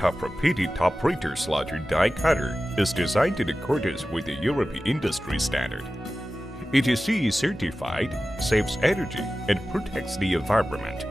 TOPRA PD top printer slotter die cutter is designed in accordance with the European industry standard. It is CE certified, saves energy, and protects the environment.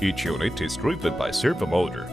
Each unit is driven by servo motor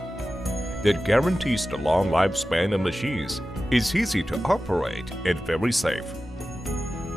that guarantees the long lifespan of machines, is easy to operate, and very safe.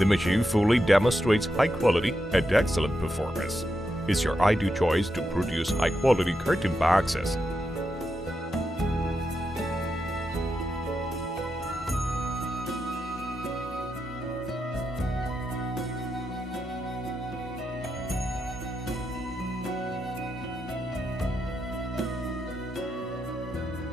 The machine fully demonstrates high quality and excellent performance. It's your ideal choice to produce high quality carton boxes.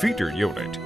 Feeder unit.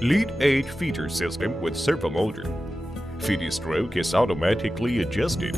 Lead edge feeder system with servo motor. Feeding stroke is automatically adjusted,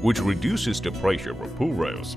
which reduces the pressure of pull rolls.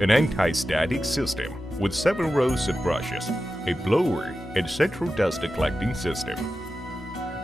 An anti-static system with seven rows of brushes, a blower, and central dust collecting system.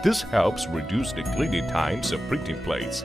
This helps reduce the cleaning times of printing plates.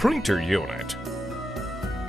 Printer unit.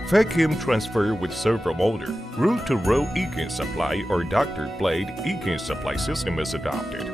Vacuum transfer with servo motor, roll-to-roll ink supply or doctor blade ink supply system is adopted.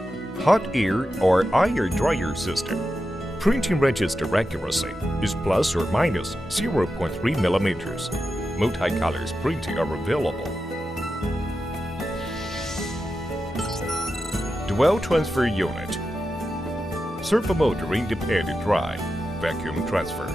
Hot air or air dryer system. Printing register accuracy is plus or minus 0.3 millimeters. Multicolors printing are available. Dwell transfer unit. Servo motor independent dry, vacuum transfer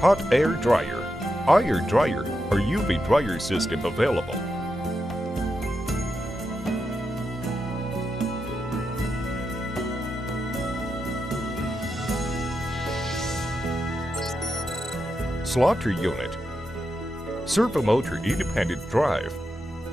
hot air dryer, air dryer, or UV dryer system available. Slotter unit. Servo motor independent drive.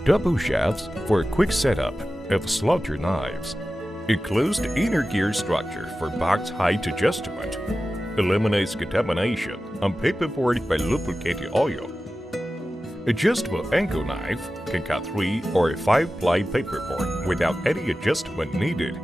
Double shafts for a quick setup of slotter knives. Enclosed inner gear structure for box height adjustment eliminates contamination on paperboard by lubricating oil. Adjustable angle knife can cut 3 or 5 ply paperboard without any adjustment needed.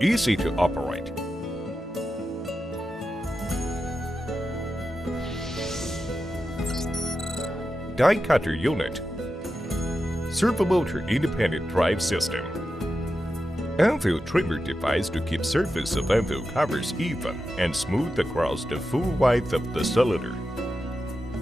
Easy to operate. Die cutter unit Servo motor independent drive system Anvil trimmer device to keep surface of anvil covers even and smooth across the full width of the cylinder.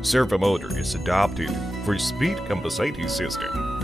Servo motor is adopted for speed compensating system.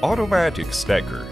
Automatic stacker.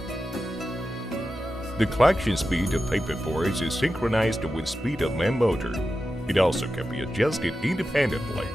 The collection speed of paper paperboards is synchronized with speed of main motor. It also can be adjusted independently.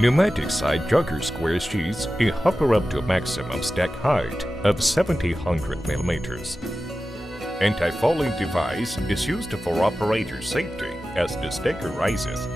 Pneumatic side jogger square sheets in hopper up to a maximum stack height of 700 mm. Anti-falling device is used for operator safety as the stacker rises.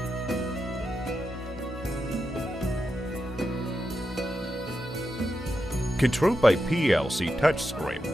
Controlled by PLC touchscreen.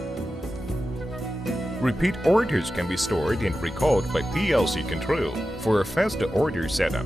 Repeat orders can be stored and recalled by PLC control for a faster order setup.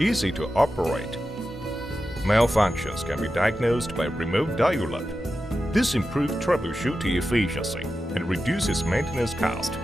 Easy to operate. Malfunctions can be diagnosed by remote dial-up. This improves troubleshooting efficiency and reduces maintenance cost.